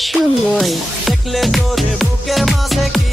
সুমন দেখলে তোরে বুকের মাঝে কি